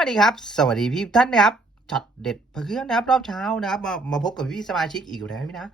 วัสดีครับ สวัสดีพี่ท่านนะครับช็อตเด็ดเพื่อนนะครับรอบเช้านะครับมามาพบกับพี่สมาชิกอีกแล้วพี่นะ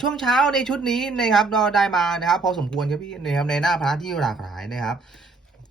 ช่วงเช้าในชุดนี้นะครับเราได้มานะครับ พอสมควรครับพี่นะครับในหน้าพระที่หลากหลายนะครับ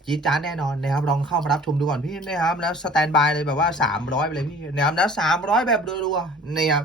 จีดจานแน่นอนนะครับลองเข้ามารับชมดูก่อนพี่นะครับแล้วสแตนบายเลยแบบว่า 300ไปเลยพี่นะครับนะ300แบบรัวๆนะครับ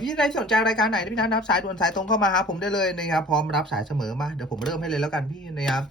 พี่ใครสนใจรายการไหนพี่นะนับสายด่วนสายตรงเข้ามาหาผมได้เลยนะครับพร้อมรับสายเสมอมาเดี๋ยวผมเริ่มให้เลยแล้วกันพี่นะครับ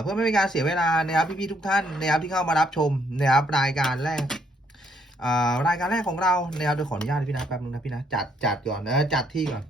เพื่อไม่เป็นการเสียเวลานะครับพี่ๆทุกท่านนะครับที่เข้ามารับชมนะครับรายการแรกอ่ารายการแรกของเรานะครับโดยขออนุญาตพี่นะแป๊บนึงนะพี่นะจัดจัดก่อนนะจัดที่ก่อน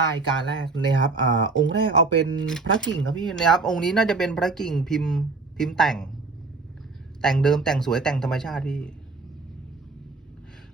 รายการแรกนะครับอ่าองค์แรกเอาเป็นพระกิ่งครับพี่นะครับ องค์นี้น่าจะเป็นพระกิ่งพิมพ์พิมพ์แต่ง แต่งเดิมแต่งสวยแต่งธรรมชาติพี่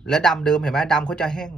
และดำเดิมเห็นไหมดำเขาจะแห้ง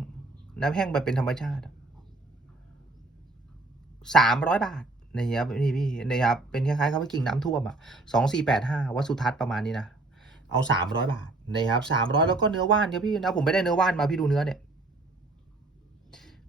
น้ำแห้งแบบเป็นธรรมชาติสามร้อยบาท นะครับนี่พี่นะครับเป็นคล้ายๆเขาไปกิ่งน้ำท่วมอะสองสี่แปดห้าวัสุทัศน์ประมาณนี้นะเอาสามร้อยบาทนะครับสามร้อยแล้วก็เนื้อว่านครับพี่นะผมไม่ได้เนื้อว่านมาพี่ดูเนื้อเนี่ย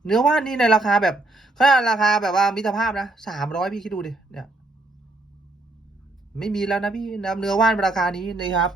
เนื้อว่านนี่ในราคาแบบขนาดราคาแบบว่ามิตรภาพนะสามร้อยพี่คิดดูดิเนี่ย ไม่มีแล้วนะพี่นะเนื้อว่านราคานี้นะครับ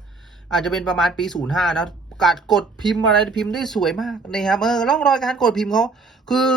อาจจะเป็นประมาณปีศูนย์ห้านะกัดกดพิมพ์อะไรพิมพ์ได้สวยมากนะครับเออร่องรอยการกดพิมพ์เขาคือ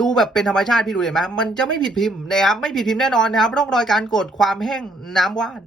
ดูแบบเป็นธรรมชาติพี่ดูเห็นไหมมันจะไม่ผิดพิมพ์นะครับไม่ผิดพิมพ์แน่นอนนะครับร่องรอยการกดความแห้งน้ำว่าน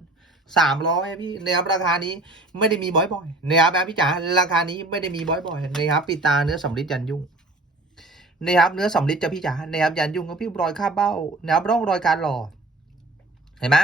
สามร้อยพี่นะครับราคานี้ไม่ได้มีบ่อยๆนะครับนะพี่จ๋าราคานี้ไม่ได้มีบ่อยๆนะครับปิดตาเนื้อสำริดยันยุ่งนะครับเนื้อสำริดจะพี่จ๋านะครับยันยุ่งก็พี่รอยคาบเบ้านะครับร่องรอยการหล่อเห็นไหม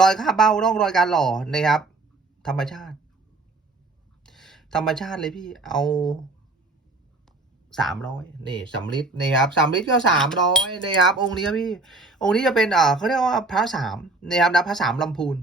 รอยคาบเบ้าร่องรอยการหล่อนะครับ ธรรมชาติ ธรรมชาติเลยพี่เอา สามร้อยนี่สำลิดนะครับสำลิดก็สามร้อยนะครับองค์นี้ครับพี่องค์นี้จะเป็นเออเขาเรียกว่าพระสามนะครับนะพระสามลำพูน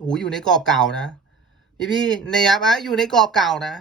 โอ้อยู่ในกรอบเก่านะพี่พี่นะครับอะอยู่ในกรอบเก่านะ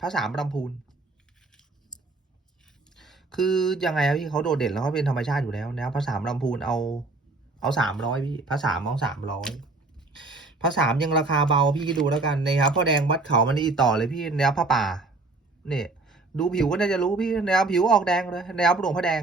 พระสามลำพูนคือยังไงครับพี่เขาโดดเด่นแล้วเขาเป็นธรรมชาติอยู่แล้วนะครับพระสามลำพูนเอาเอาสามร้อยพี่พระสามเอาสามร้อยพระสามยังราคาเบาพี่ดูแล้วกันนะครับพ่อแดงวัดเขามันนี่ต่อเลยพี่แนวผ้าป่าเนี่ย ดูผิวก็น่าจะรู้พี่แนวผิวออกแดงเลยแนวหลวงพระแดง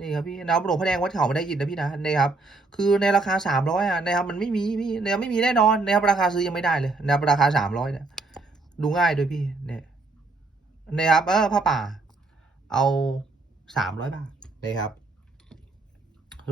นี่ครับพี่แนวหลวงพระแดงวัดเขาไม่ได้ยินนะพี่นะนะครับ คือในราคาสามร้อยอะนะครับมันไม่มีพี่แนวไม่มีแน่นอนนะครับราคาซื้อยังไม่ได้เลยนะครับราคาสามร้อยเนี่ยดูง่ายด้วยพี่เนี่ยนะครับเออผ้าป่า เอาสามร้อยบาทนะครับ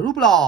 รูปหล่อ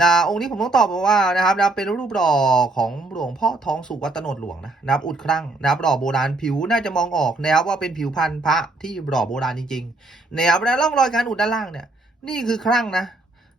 นะองค์นี้ผมต้องตอบว่านะครับนะเป็นรูปหล่อของหลวงพ่อทองสุวัตโนดหลวงนะนะครับอุดครั้งนะครับหล่อโบราณผิวน่าจะมองออกนะครับว่าเป็นผิวพันธุ์พระที่หล่อโบราณจริงๆนะครับแล้วร่องรอยการอุดด้านล่างเนี่ย นี่คือครั้งนะ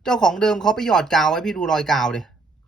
เจ้าของเดิมเขาไปหยอดกาวไว้พี่ดูรอยกาวเลย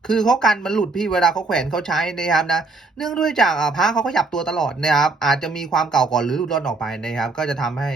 คือเขากันมันหลุดพี่เวลาเขาแขวนเขาใช้นะครับนะ เนื่องด้วยจากพระเขาขยับตัวตลอดนะครับอาจจะมีความเก่าก่อนหรือหลุดร่อนออกไปนะครับ ก็จะทำให้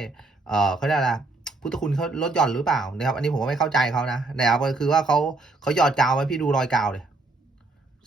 เออเขาเรียกอะไร พุทธคุณเขาลดหย่อนหรือเปล่านะครับ อันนี้ผมก็ไม่เข้าใจเขานะนะครับก็คือว่าเขาเขาหยอดกาวไว้พี่ดูรอยกาวเลย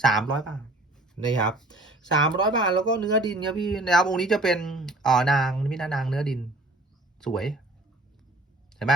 สามร้อยบาทนะครับสามร้อยบาทแล้วก็เนื้อดินครับพี่นะครับองค์นี้จะเป็นเอ่อนางนี่นะนางเนื้อดิน สวยเห็นไหม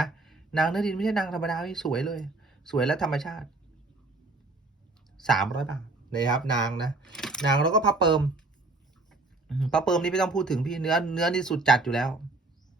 นางเนื้อดินไม่ใช่นางธรรมดาพี่สวยเลย สวยและธรรมชาติสามร้อยบาทนะครับ นางนะนางแล้วก็พับเปิมอืมพับเปิมนี่ไม่ต้องพูดถึงพี่เนื้อเนื้อนี่สุดจัดอยู่แล้ว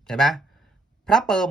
เห็นไหมพระเปิม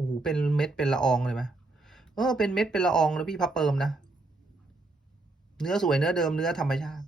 อ้โหเป็นเม็ดเป็นละอองเลยไหมเออเป็นเม็ดเป็นละอองแล้วพี่พระเปิมนะ เนื้อสวยเนื้อเดิมเนื้อธรรมชาติ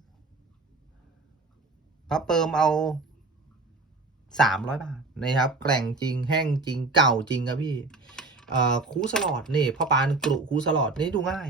พระเปิมเอาสามร้อยบาทนะครับ แกร่งจริงแห้งจริงเก่าจริงครับพี่เอ่อคูสลอดนี่พ่อปานกรุคูสลอดนี่ดูง่าย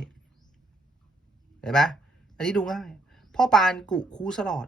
เห็นไหมอันนี้ดูง่าย พ่อปานกุคูสลอด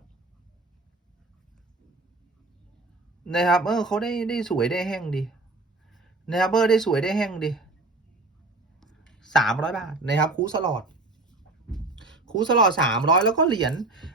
นะครับ เออเขาได้ได้สวยได้แห้งดี นะครับเบอร์ได้สวยได้แห้งดีสามร้อยบาทนะครับคูสลอดคูสลอดสามร้อยแล้วก็เหรียญ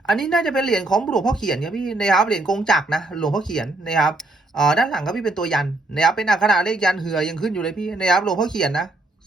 อันนี้น่าจะเป็นเหรียญของหลวงพ่อเขียนครับพี่นะครับเหรียญกงจักรนะหลวงพ่อเขียนนะครับอ่อด้านหลังก็พี่เป็นตัวยันนะครับเป็นอักขระเลขยันเหือยังขึ้นอยู่เลยพี่นะครับหลวงพ่อเขียนนะ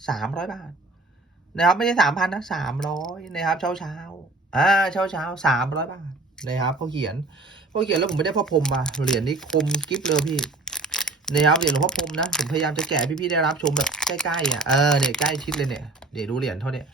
สามร้อยบาทนะครับไม่ใช่สามพันนะสามร้อยนะครับ เช้าเช้าอ่าเช้าเช้าสามร้อยบาทนะครับพ่อเขียนพ่อเขียนแล้วผมไม่ได้พ่อพรมมาเหรียญนี้คมกิฟเลยพี่ นะครับเหรียญหลวงพ่อพรมนะ ผมพยายามจะแกะพี่ๆได้รับชมแบบใกล้ๆอะเออเนี่ยใกล้ชิดเลยเนี่ยเดี๋ยวดูเหรียญเท่าเนี่ย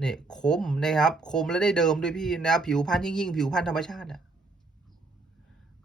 เนี่ยคมนะครับ คมแล้วได้เดิมด้วยพี่นะครับผิวพันธุ์ยิ่งๆ ผิวพันธุ์ธรรมชาติอะ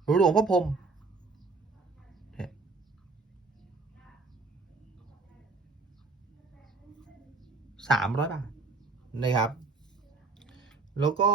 หลวงพ่อพรมเนี่ยสามร้อยบาทนะครับ แล้วก็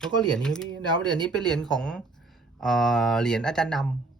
แล้วก็เหรียญนี้พี่นะครับเหรียญนี้เป็นเหรียญของ เอ่อ เหรียญอาจารย์นำ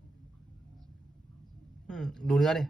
ดูเนื้อดิ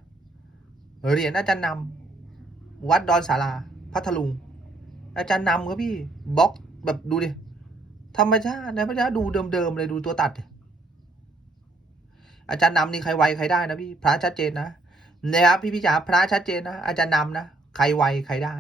เหรียญอาจารย์นำวัดดอนสาราพัทลุง อาจารย์นำครับพี่บล็อกแบบดูดิธรรมชาตินะพระเจ้าดูเดิมๆเลยดูตัวตัด อาจารย์นำนี่ใครไวใครได้นะพี่พระชัดเจนนะนะครับพี่พี่จ๋าพระชัดเจนนะอาจารย์นำนะใครไวใครได้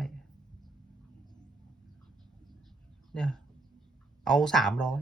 เนี่ย เอาสามร้อย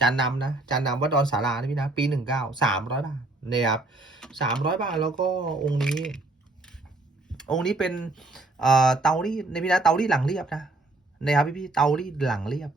จานนำนะจานนำวัดดอนสารานะพี่นะ ปีหนึ่งเก้าสามร้อยบาทเนี่ยครับสามร้อยบาทแล้วก็องค์นี้ องค์นี้เป็นเอ่อเตารีดในพี่นะเตารีดหลังเรียบนะนะครับพี่พี่เตารีดหลังเรียบ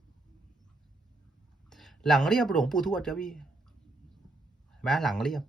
หลังเรียบหลวงปู่ทวดครับพี่เห็นไหมหลังเรียบ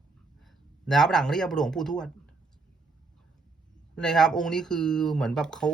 นะครับหลังเรียบหลวงปู่ทวดนะครับ องค์นี้คือเหมือนแบบเขา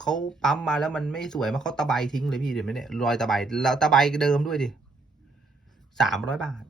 เขาปั๊มมาแล้วมันไม่สวยมาเขาตะไบทิ้งเลยพี่เดี๋ยวไหมเนี่ยรอยตะไบแล้วตะไบเดิมด้วยดิ สามร้อยบาท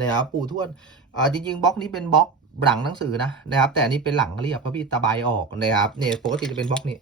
นะครับปู่ทวดอ่าจริง ๆบล็อกนี้เป็นบล็อกหลังหนังสือนะนะครับ แต่อันนี้เป็นหลังเรียบเพราะพี่ตะไบออกนะครับเนี่ยปกติจะเป็นบล็อกนี่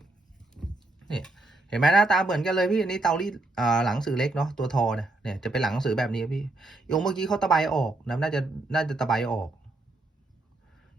นี่เห็นไหมหน้าตาเหมือนกันเลยพี่อันนี้เตารีดอ่าหลังสือเล็กเนาะตัวทอเนี่ยเนี่ยจะเป็นหลังหนังสือแบบนี้พี่ยงเมื่อกี้เขาตะไบออกนะน่าจะน่าจะตะไบออก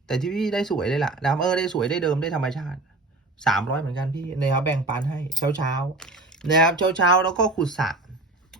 แต่ที่พี่ได้สวยเลยล่ะนะครับเออได้สวยได้เดิมได้ธรรมชาติสามร้อยเหมือนกันพี่นะครับแบ่งปันให้เช้าเช้านะครับเช้าเช้าแล้วก็ขุดสระ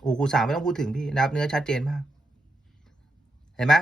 โอ้ขุดสระไม่ต้องพูดถึงพี่นะครับ เนื้อชัดเจนมาก เห็นไหม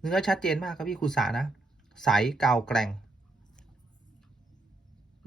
เนื้อชัดเจนมากครับพี่ขุดสระนะใสเก่าแกร่ง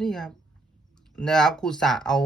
นี่ครับนะครับขุดสระเอา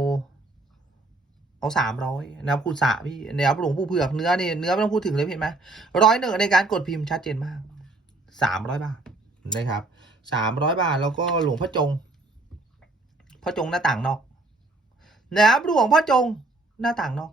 เอาสามร้อยนะครับขุดสระพี่นะครับหลวงปู่เผือกเนื้อเนี่เนื้อไม่ต้องพูดถึงเลยเห็นไหมร้อยหนึ่งในการกดพิมพ์ชัดเจนมากสามร้อยบาทนะครับสามร้อยบาทแล้วก็หลวงพ่อจงพ่อจงหน้าต่างนอกนะครับหลวงพ่อจง หน้าต่างนอก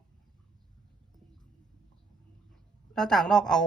หน้าต่างนอกเอา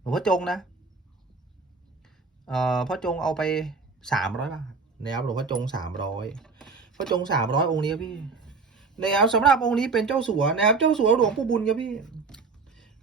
หลวงพ่อจงนะ เอ่อพ่อจงเอาไปสามร้อยบาทนะครับหลวงพ่อจงสามร้อยพ่อจงสามร้อยองค์นี้ครับพี่นะครับสำหรับองค์นี้เป็นเจ้าสัวนะครับ เจ้าสัวหลวงปู่บุญครับพี่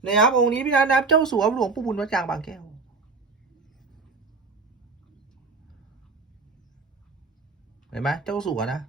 นะครับองค์นี้พี่นะนะครับ เจ้าสัวหลวงปู่บุญวัดกลางบางแก้วเห็นไหมเจ้าสัวนะ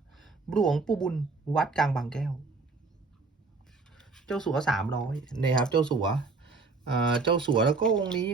หลวงปู่บุญวัดกลางบางแก้ว เจ้าสัวสามร้อยนะครับ เจ้าสัวเอ่อเจ้าสัวแล้วก็องค์นี้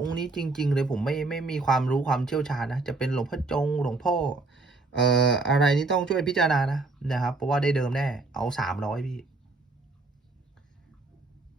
องค์นี้จริง ๆ เลยผมไม่ไม่มีความรู้ความเชี่ยวชาญนะจะเป็นหลวงพ่อจงหลวงพ่อเอ่ออะไรนี่ต้องช่วยพิจารณานะนะครับ เพราะว่าได้เดิมแน่ เอาสามร้อยพี่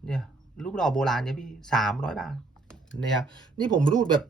เนี่ยรูปหล่อโบราณเนี่ยพี่สามร้อยบาท นะครับนี่ผมรูดแบบ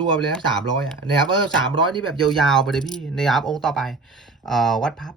รัวๆไปเลยนะสามร้อยอะนะครับเออสามร้อยนี่แบบยาวๆไปเลยพี่นะครับองค์ต่อไปเอ่อวัดพับ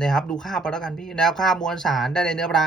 นะครับดูค่าไปแล้วกันพี่นะครับค่ามวลสารได้ในเนื้อพระ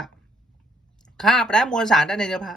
ค่าและมวลสารได้ในเนื้อพระ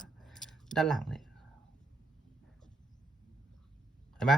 ด้านหลังเนี่ยเห็นไหม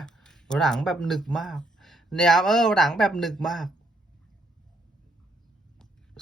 หลังแบบหนึกมากนะครับเออหลังแบบหนึกมาก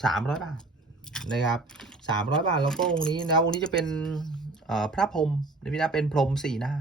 สามร้อยบาทนะครับสามร้อยบาทแล้วก็องค์นี้นะองค์นี้จะเป็น พระพรหมนี่พี่นะเป็นพรหมสี่หน้า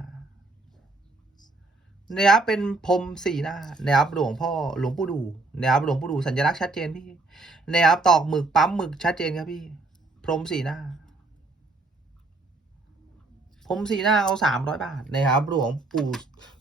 นะครับเป็นพรมสี่หน้านะครับหลวงพ่อหลวงปู่ดูนะครับหลวงปู่ดูสัญลักษณ์ชัดเจนพี่นะครับตอกหมึกปั๊มหมึกชัดเจนครับพี่ พรมสี่หน้า พรมสี่หน้าเอาสามร้อยบาทนะครับหลวงปู่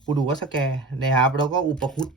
ปู่ดูวัสแกนะครับ แล้วก็อุปคุต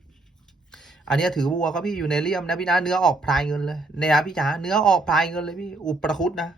อันนี้ถือบัวครับพี่อยู่ในเลี่ยมนะพี่นะเนื้อออกพลายเงินเลยนะครับพี่จ๋าเนื้อออกพลายเงินเลยพี่อุปคุตนะ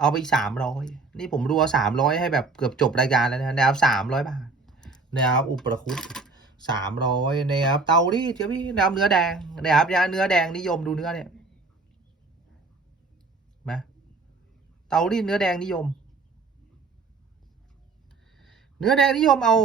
เอาไปสามร้อยนี่ผมรัวสามร้อยให้แบบเกือบจบรายการแล้วนะครับสามร้อยบาทนะครับอุปคุตสามร้อยนะครับเตารีดครับพี่นะครับเนื้อแดงนะครับนะเนื้อแดงนิยมดูเนื้อเนี่ยมาเตารีดเนื้อแดงนิยม เนื้อแดงนิยมเอา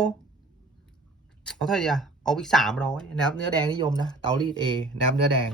เอาเท่าไหร่อะเอาอีกสามร้อยนะครับเนื้อแดงนิยมนะเตารีดเอนะครับเนื้อแดง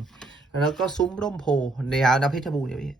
แล้วก็ซุ้มร่มโพนะครับน้ำเพชรบูรณ์เนี่ยพี่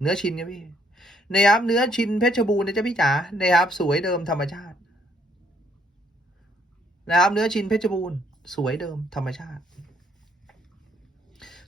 เนื้อชินครับพี่ นะครับเนื้อชินเพชรบูรณ์นะจ๊ะพี่จ๋านะครับสวยเดิมธรรมชาตินะครับเนื้อชินเพชรบูรณ์สวยเดิมธรรมชาติ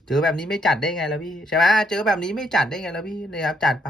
เจอแบบนี้ไม่จัดได้ไงแล้วพี่ใช่ไหมเจอแบบนี้ไม่จัดได้ไงแล้วพี่นะครับจัดไป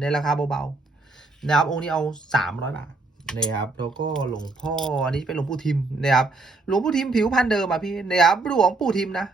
ในราคาเบาๆนะครับองค์นี้เอาสามร้อยบาทนะครับแล้วก็หลวงพ่ออันนี้เป็นหลวงปู่ทิมนะครับหลวงปู่ทิมผิวพันธุ์เดิมอะพี่นะครับหลวงปู่ทิมนะ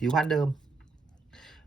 ผิวพันธุ์เดิม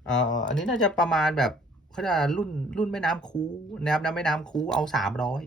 เอ่ออันนี้น่าจะประมาณแบบ เขาจะรุ่นรุ่นแม่น้ำคูนะครับน้ำแม่น้ำคูเอาสามร้อย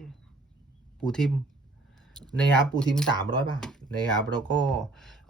ปูทิมนะครับปูทิมสามร้อยบาทนะครับแล้วก็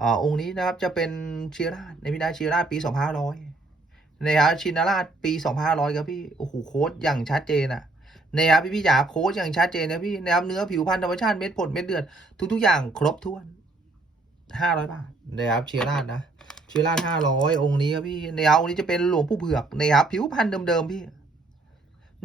อ่าองค์นี้นะครับจะเป็นเชียราชในพินาเชียราชปีสองพันห้าร้อยนะครับชินราชปีสองพันห้าร้อยครับพี่โอ้โหโค้ดอย่างชัดเจนอะนะครับพี่พี่จ๋าโค้ดอย่างชัดเจนนะพี่นะครับเนื้อผิวพันธุ์ธรรมชาติเม็ดผลเม็ดเดือดทุกๆอย่างครบถ้วนห้าร้อยบาทนะครับเชียราชนะ เชียราห้าร้อยองค์นี้ครับพี่นะครับองค์นี้จะเป็นหลวงปู่เผือกนะครับผิวพันธุ์เดิมๆพี่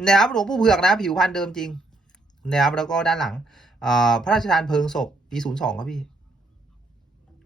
นะครับหลวงปู่เผือกนะ ผิวพันธุ์เดิมจริงนะครับแล้วก็ด้านหลังอพระราชทานเพลิงศพปีศูนย์สองครับพี่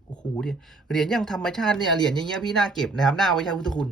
โอ้โหเนี่ยเหรียญย่างธรรมชาติเนี่ยเหรียญอย่างเงี้ยพี่น่าเก็บนะครับน่าไว้ใช้พุทธคุณ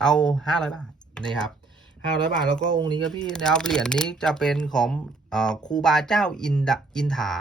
เอาห้าร้อยบาทนะครับห้าร้อยบาทแล้วก็องค์นี้ครับพี่นะครับเหรียญนี้จะเป็นของอครูบาเจ้าอินดอินถา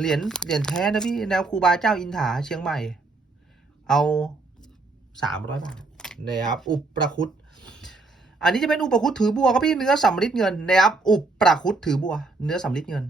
เหรียญเหรียญแท้นะพี่แนะครับครูบาเจ้าอินถาเชียงใหม่ เอาสามร้อยบาทนะครับอุปประคุตอันนี้จะเป็นอุปคุตถือบัวครับพี่เนื้อสำริดเงินนะครับอุปประคุตถือบัว เนื้อสำริดเงิน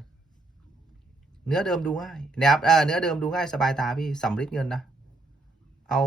เนื้อเดิมดูง่ายนะครับเออเนื้อเดิมดูง่ายสบายตาพี่สำริดเงินนะเอา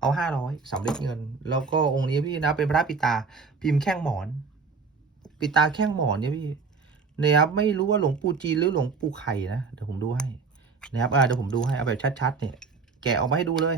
เอาห้าร้อยสำริดเงิน แล้วก็องค์นี้พี่นะเป็นพระปิตาพิมพ์แข้งหมอน ปิตาแข้งหมอนเนี่ยพี่ นะครับไม่รู้ว่าหลวงปู่จีนหรือหลวงปู่ไข่นะเดี๋ยวผมดูให้นะครับอ่าเดี๋ยวผมดูให้เอาแบบชัดๆเนี่ยแกะออกมาให้ดูเลย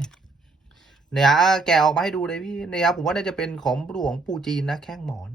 เนี่ยแกะออกมาให้ดูเลยพี่นะครับผมว่าน่าจะเป็นของหลวงปู่จีนนะแข้งหมอน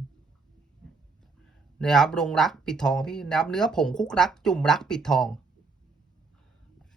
นะครับรงรักปิดทองพี่นะครับเนื้อผงคุกรักจุ่มรักปิดทอง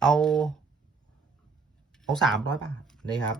เอาเอาสามร้อยบาทนะครับ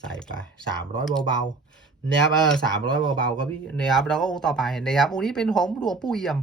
ใส่ไปสามร้อยเบาๆนะครับเออสามร้อยเบาๆครับพี่นะครับแล้วก็องค์ต่อไปนะครับองค์นี้เป็นของหลวงปู่เยี่ยม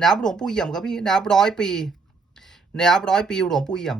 นะครับหลวงปู่เยี่ยมครับพี่นะครับร้อยปีนะครับร้อยปีหลวงปู่เยี่ยม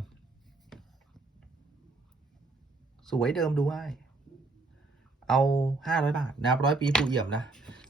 สวยเดิมดูง่าเอาห้าร้อยบาทนะครับร้อยปีปู่เอี่ยมนะ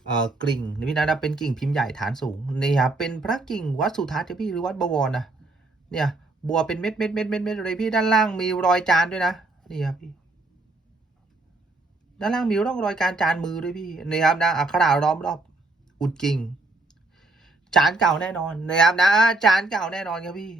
เอ่อกลิ่งนี่พี่นะเป็นกิ่งพิมพ์ใหญ่ฐานสูงนี่ครับเป็นพระกิ่งวัดสุทัศน์ที่พี่หรือวัดบวรนะเนี่ยบัวเป็นเม็ดเม็ดเม็ดเม็ดเม็ดเลยพี่ด้านล่างมีรอยจานด้วยนะนี่ครับพี่ด้านล่างมีร่องรอยการจานมือด้วยพี่นี่ครับนะอักขระล้อมรอบอุดกิ่ง จานเก่าแน่นอนนะครับนะ จานเก่าแน่นอนครับพี่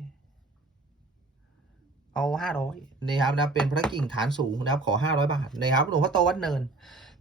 เอาห้าร้อยนะครับนะเป็นพระกิ่งฐานสูงนะครับ ขอห้าร้อยบาทนะครับหลวงพ่อโตวัดเนิน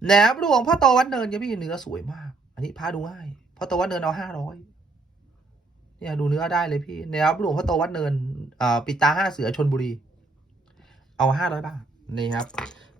นะครับหลวงพ่อโตวัดเนินเนี่ยพี่เนื้อสวยมาก อันนี้พาดูง่ายพ่อโตวัดเนินเอาห้าร้อยเนี่ยดูเนื้อได้เลยพี่นะครับหลวงพ่อโตวัดเนินปิตาห้าเสือชนบุรี เอาห้าร้อยบาทนี่ครับ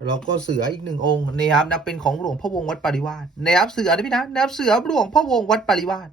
แล้วก็เสืออีกหนึ่งองค์นะครับนะเป็นของหลวงพ่อวงวัดปริวาสนะครับเสือนะพี่นะนะครับเสือหลวงพ่อวงวัดปริวาส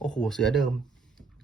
โอ้โหเสือเดิม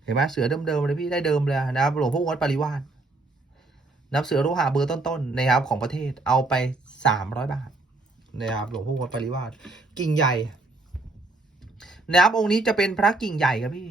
เห็นไหมเสือเดิมๆเลยพี่ได้เดิมเลยนะครับหลวงพ่อวัดปริวาสนับเสือโลหะเบอร์ต้นๆนะครับของประเทศเอาไปสามร้อยบาทนะครับหลวงพ่อวัดปริวาสกิ่งใหญ่นะครับองค์นี้จะเป็นพระกิ่งใหญ่ครับพี่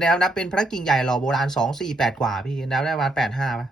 แนวนับเป็นพระกิ่งใหญ่หล่อโบราณสองสี่แปดกว่าพี่แนวได้ประมาณแปดห้าปะ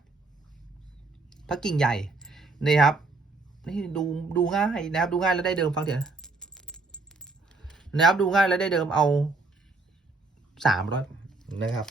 พระกิ่งใหญ่นี่ครับนี่ดูดูง่ายนะครับดูง่ายแล้วได้เดิมฟังเดี๋ยวนะนะครับดูง่ายแล้วได้เดิมเอา สามร้อยนะครับ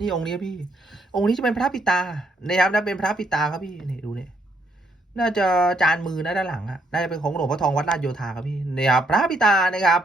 นี่องค์นี้พี่ องค์นี้จะเป็นพระปิตานะครับน่าเป็นพระปิตาครับพี่นี่ดูนี่น่าจะจานมือนะด้านหลังอะน่าจะเป็นของหลวงพ่อทองวัดราชโยธาครับพี่เนี่ยครับพระปิตานะครับ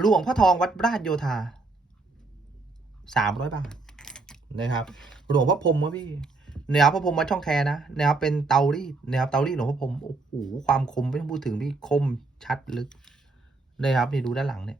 หลวงพ่อทองวัดราชโยธาสามร้อยบาทนะครับหลวงพ่อพรหมครับพี่เนี่ยครับพระพรหมวัดช่องแคนะนะครับเป็นเตารีดนะครับเตารีดหลวงพ่อพรหมโอ้โหความคมไม่ต้องพูดถึงพี่คมชัดลึกนะครับนี่ดูด้านหลังเนี่ย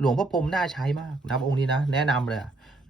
หลวงพ่อพรมน่าใช้มากนะครับองค์นี้นะ แนะนำเลย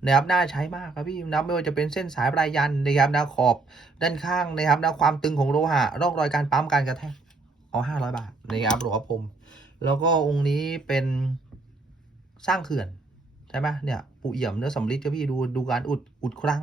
นะครับน่าใช้มากครับพี่นะไม่ว่าจะเป็นเส้นสายปลายยันนะครับนะขอบด้านข้างนะครับนะความตึงของโลหะร่องรอยการปั๊มการกระแทกเอาห้าร้อยบาทนะครับหลวงพ่อพรมแล้วก็องค์นี้เป็นสร้างเขื่อนใช่ไหมเนี่ยปูเอี่ยมเนื้อสำริดครับพี่ดูดูการอุดอุดครั่ง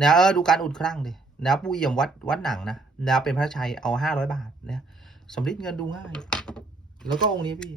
นะเออดูการอุดครั่งดินะครับปูเอี่ยมวัดวัดหนังนะนะเป็นพระชัยเอาห้าร้อยบาทเนี่ยสำริดเงินดูง่าย แล้วก็องค์นี้พี่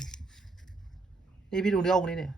นี่พี่ดูเนื้อองค์นี้เนี่ย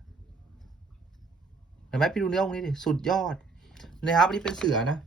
เห็นไหมพี่ดูเนื้อองค์นี้ดิสุดยอดนะครับอันนี้เป็นเสือนะ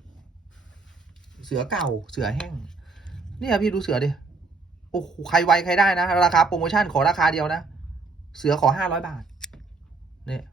เสือเก่าเสือแห้งเนี่ยพี่ดูเสือดิโอ้โหใครไวใครได้นะราคาโปรโมชั่นขอราคาเดียวนะเสือขอห้าร้อยบาท เนี่ย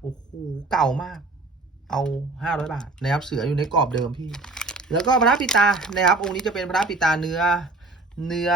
โอ้โหเก่ามาก เอาห้าร้อยบาทนะครับ เสืออยู่ในกรอบเดิมพี่ แล้วก็พระปิตานะครับ องค์นี้จะเป็นพระปิตาเนื้อ เนื้อ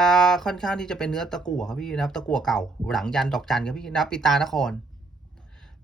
ค่อนข้างที่จะเป็นเนื้อตะกั่วครับพี่นะครับ ตะกั่วเก่า หลังยันดอกจันครับพี่นะครับ ปิตานคร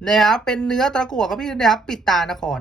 นะครับเป็นเนื้อตะกั่วครับพี่นะครับ ปิตานคร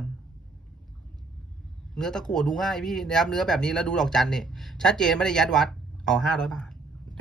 เนื้อตะกั่วดูง่ายพี่นะครับ เนื้อแบบนี้แล้วดูดอกจันเนี่ยชัดเจนไม่ได้ยัดวัดเอาห้าร้อยบาท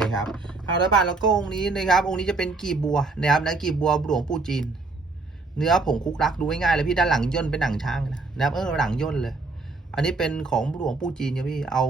นะครับห้าร้อยบาทแล้วก็องค์นี้นะครับ องค์นี้จะเป็นกีบบัวนะครับนะกีบบัวหลวงปู่จีน เนื้อผงคุกรักดูง่ายเลยพี่ด้านหลังย่นเป็นหนังช้างนะนะครับเออหลังย่นเลย อันนี้เป็นของหลวงปู่จีนครับพี่เอา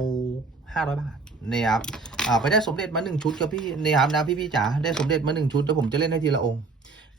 ห้าร้อยบาทนะครับอ่าไปได้สมเด็จมาหนึ่งชุดครับพี่นะครับนะพี่พี่จ๋าได้สมเด็จมาหนึ่งชุดเดี๋ยวผมจะเล่นให้ทีละองค์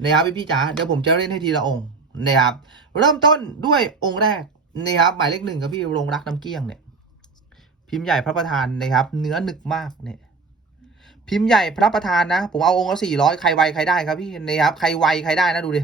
นะครับพี่พี่จ๋าเดี๋ยวผมจะเล่นให้ทีละองค์นะครับเริ่มต้นด้วยองค์แรกนะครับหมายเลขหนึ่งครับพี่รงรักน้ำเกลี้ยงเนี่ย พิมพ์ใหญ่พระประธานนะครับ เนื้อหนึกมากเนี่ยพิมพ์ใหญ่พระประธานนะ ผมเอาองค์ละสี่ร้อยใครไวใครได้ครับพี่นะครับใครไวใครได้นะดูดิ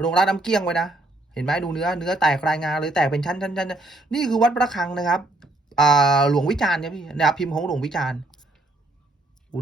โรงรักน้ำเกลี้ยงไว้นะ เห็นไหมดูเนื้อเนื้อแตกรายงานเลยแตกเป็นชั้นชั้นชั้นนี่คือวัดประฆังนะครับ หลวงวิจารณ์เนี่ยพี่นะครับพิมพ์ของหลวงวิจารณ์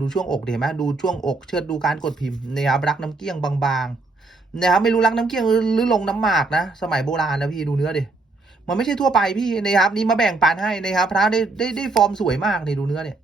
ดูช่วงอกเดิเห็นไหมดูช่วงอกเชิดดูการกดพิมพ์นะครับรักน้ำเกลี้ยงบางๆนะครับไม่รู้รักน้ำเกลี้ยงหรือลงน้ำหมากนะ สมัยโบราณนะพี่ดูเนื้อดิมันไม่ใช่ทั่วไปพี่นะครับนี่มาแบ่งปันให้นะครับพระได้ได้ได้ฟอร์มสวยมากนี่ดูเนื้อเนี่ย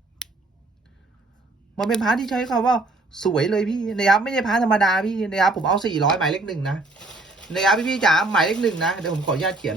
มันเป็นพระที่ใช้คำว่าสวยเลยพี่นะครับไม่ใช่พระธรรมดาพี่นะครับผมเอาสี่ร้อยหมายเลขหนึ่งนะนะครับพี่พี่จ๋าหมายเลขหนึ่งนะเดี๋ยวผมขออนุญาตเขียน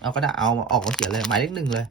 เอากระดาษเอาออกมาเขียนเลยหมายเลขหนึ่งเลย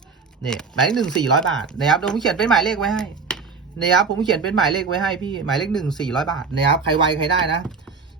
นี่หมายเลขหนึ่งสี่ร้อยบาทนะครับเดี๋ยวผมเขียนเป็นหมายเลขไว้ให้นะครับผมเขียนเป็นหมายเลขไว้ให้พี่หมายเลขหนึ่งสี่ร้อยบาทนะครับใครไวใครได้นะ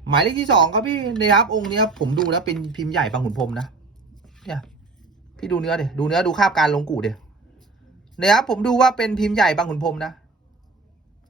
หมายเลขที่สองครับพี่นะครับองค์เนี้ยผมดูแล้วเป็นพิมพ์ใหญ่บางขุนพรมนะเนี่ยพี่ดูเนื้อเดี๋ยดูเนื้อดูคาบการลงกูเดี๋ยนะครับผมดูว่าเป็นพิมพ์ใหญ่บางขุนพรมนะ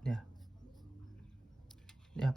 เนี่ย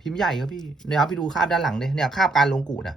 พิมพ์ใหญ่ครับพี่นะครับพี่ดูคาบด้านหลังเนี่ยเนี่ยคาบการลงกูนะ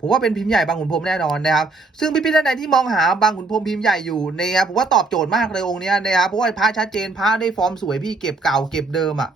ผมว่าเป็นพิมพ์ใหญ่บางขุนพรมแน่นอนนะครับ ซึ่งพี่พี่ท่านใดที่มองหาบางขุนพรมพิมพ์ใหญ่อยู่นะครับผมว่าตอบโจทย์มากเลยองค์นี้นะครับเพราะว่าพระชัดเจนพระได้ฟอร์มสวยพี่เก็บเก่าเก็บเดิมอะ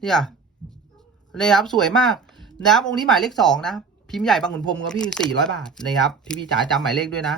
เนี่ยนะครับสวยมากนะครับองค์นี้หมายเลขสองนะพิมพ์ใหญ่บางขุนพรมครับพี่สี่ร้อยบาทนะครับพี่พี่จ๋าจำหมายเลขด้วยนะ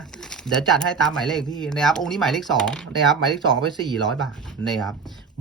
เดี๋ยวจัดให้ตามหมายเลขพี่นะครับองค์นี้หมายเลขสองนะครับหมายเลขสองเอาไปสี่ร้อยบาทนะครับ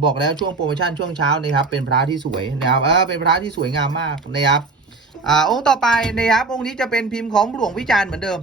บอกแล้วช่วงโปรโมชั่นช่วงเช้านะครับเป็นพระที่สวยนะครับเออเป็นพระที่สวยงามมากนะครับ อ่าองค์ต่อไปนะครับองค์นี้จะเป็นพิมพ์ของหลวงวิจารณ์เหมือนเดิม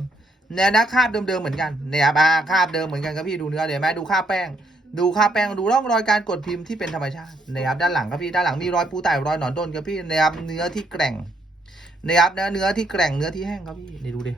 เนี่ยนะคาบเดิมๆเหมือนกันนะครับอ่าคาบเดิมเหมือนกันครับพี่ดูเนื้อเดี๋ยวไหมดูคาบแป้ง ดูคาบแป้งดูร่องรอยการกดพิมพ์ที่เป็นธรรมชาตินะครับด้านหลังครับพี่ด้านหลังมีรอยปูไต่รอยหนอนด้นครับพี่นะครับเนื้อที่แกร่งนะครับเนื้อเนื้อที่แกร่งเนื้อที่แห้งครับพี่นี่ดูดิ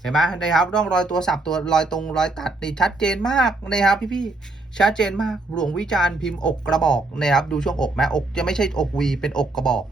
เห็นไหมนะครับร่องรอยตัวสับตัวรอยตรงรอยตัดนี่ชัดเจนมากนะครับพี่พี่ๆชัดเจนมากหลวงวิจารณ์พิมพ์อกกระบอกนะครับดูช่วงอกไหมอกจะไม่ใช่อกวีเป็นอกกระบอก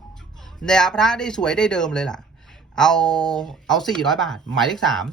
นะครับพระได้สวยได้เดิมเลยล่ะ เอาเอาสี่ร้อยบาท หมายเลขสาม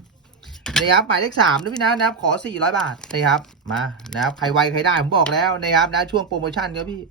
นะครับหมายเลขสามนะพี่นะนะครับขอสี่ร้อยบาทนะครับมานะครับใครไวใครได้ผมบอกแล้วนะครับนะช่วงโปรโมชั่นครับพี่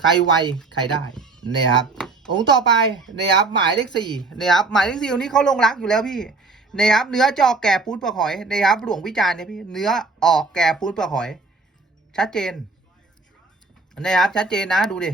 ใครไวใครได้นะครับองค์ต่อไปนะครับหมายเลขสี่นะครับหมายเลขสี่องนี้เขาลงรักอยู่แล้วพี่นะครับเนื้อจอกแก่ปูนเปลือกหอยนะครับหลวงวิจารณ์เนี่ยพี่เนื้อออกแก่ปูนเปลือกหอย ชัดเจนนะครับชัดเจนนะดูดิ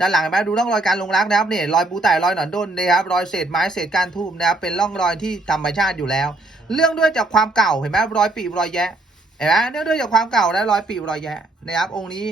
ด้านหลังเห็นไหมดูร่องรอยการลงรักนะครับเนี่ยรอยปูไต่รอยหนอนด้นนะครับรอยเศษไม้เศษการทูบนะครับเป็นร่องรอยที่ธรรมชาติอยู่แล้ว เรื่องด้วยจากความเก่าเห็นไหมรอยปีบรอยแยะเห็นไหมเนื่องด้วยจากความเก่านะรอยปีบรอยแยะนะครับองค์นี้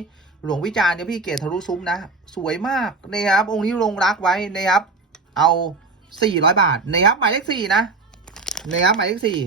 หลวงวิจารณ์เนี่ยพี่เกศทะลุซุ้มนะ สวยมากนะครับองค์นี้ลงรักไว้นะครับ เอา400บาทนะครับหมายเลขสี่นะนะครับหมายเลขสี่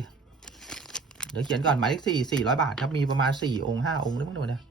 เดี๋ยวเขียนก่อนหมายเลขสี่สี่ร้อยบาทครับมีประมาณสี่องค์ห้าองค์ได้มั้งหนูเนี่ย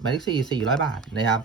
หมายเลขสี่สี่ร้อยบาทนะครับ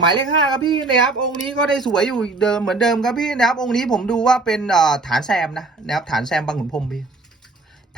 หมายเลขห้าครับพี่นะครับองค์นี้ก็ได้สวยอยู่เดิมเหมือนเดิมครับพี่นะครับองค์นี้ผมดูว่าเป็นฐานแซมนะนะครับฐานแซมบางขุนพรมพี่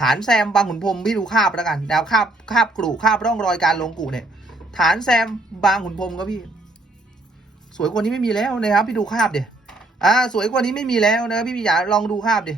ฐานแซมบางขุนพรมพี่ดูคาบแล้วกันนะครับคาบคาบกรุคาบร่องรอยการลงกรุเนี่ย ฐานแซมบางขุนพรมครับพี่ สวยกว่านี้ไม่มีแล้วนะครับ พี่ดูคาบเดี๋ยอ่าสวยกว่านี้ไม่มีแล้วนะครับพี่พี่อยาลองดูคาบเดิ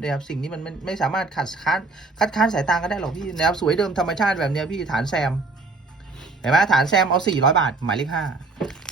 นะครับสิ่งนี้มันไม่ไม่สามารถขัดค้านคัดค้านสายตากันได้หรอกพี่นะครับสวยเดิมธรรมชาติแบบเนี้ยพี่ฐานแซม เห็นไหมฐานแซมเอาสี่ร้อยบาท หมายเลขห้า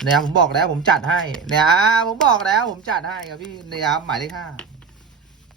เนะครับผมบอกแล้วผมจัดให้เนี่ยผมบอกแล้วผมจัดให้ครับพี่เนะครับหมายเลขห้า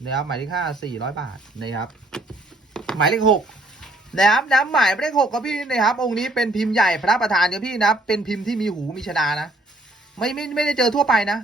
นะครับหมายเลขห้าสี่ร้อยบาทนะครับ หมายเลขหกนะครับน้ำหมายเลขหกครับพี่นะครับ องค์นี้เป็นพิมพ์ใหญ่พระประธานครับพี่นะเป็นพิมพ์ที่มีหูมีชดานะไม่ไม่ไม่ได้เจอทั่วไปนะ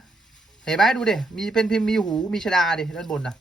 เห็นไหมดูเดิมีเป็นพิมพ์มีหูมีชดาดิด้านบนนะ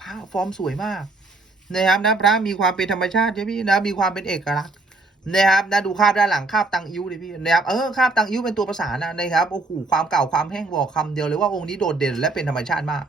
พระฟอร์มสวยมากนะครับนะพระมีความเป็นธรรมชาติใช่ไหมพี่นะมีความเป็นเอกลักษณ์ นะครับนะดูคาบด้านหลังคาบตังอิ้วเลยพี่นะครับเออคาบตังอิ้วเป็นตัวประสานนะนะครับโอ้โหความเก่าความแห้งบอกคำเดียวเลยว่าองค์นี้โดดเด่นและเป็นธรรมชาติมาก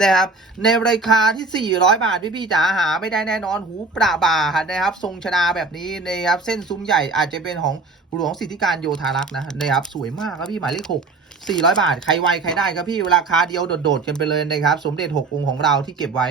นะครับในราคาที่ 400 บาทพี่พี่จ๋าหาไม่ได้แน่นอนหูปราบานะครับทรงชนาแบบนี้นะครับเส้นซุ้มใหญ่อาจจะเป็นของหลวงสิทธิการโยธารักษ์นะนะครับสวยมากครับพี่หมายเลขหก 400 บาท ใครไวใครได้ครับพี่ราคาเดียวโดดๆกันไปเลยนะครับ สมเด็จ6องค์ของเราที่เก็บไว้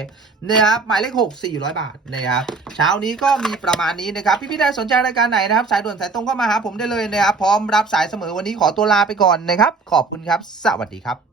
นะครับหมายเลข 6 400 บาทนะครับเช้านี้ก็มีประมาณนี้นะครับ พี่พี่ได้สนใจรายการไหนนะครับ สายด่วนสายตรงก็มาหาผมได้เลยนะครับ พร้อมรับสายเสมอวันนี้ขอตัวลาไปก่อนนะครับ ขอบคุณครับ สวัสดีครับ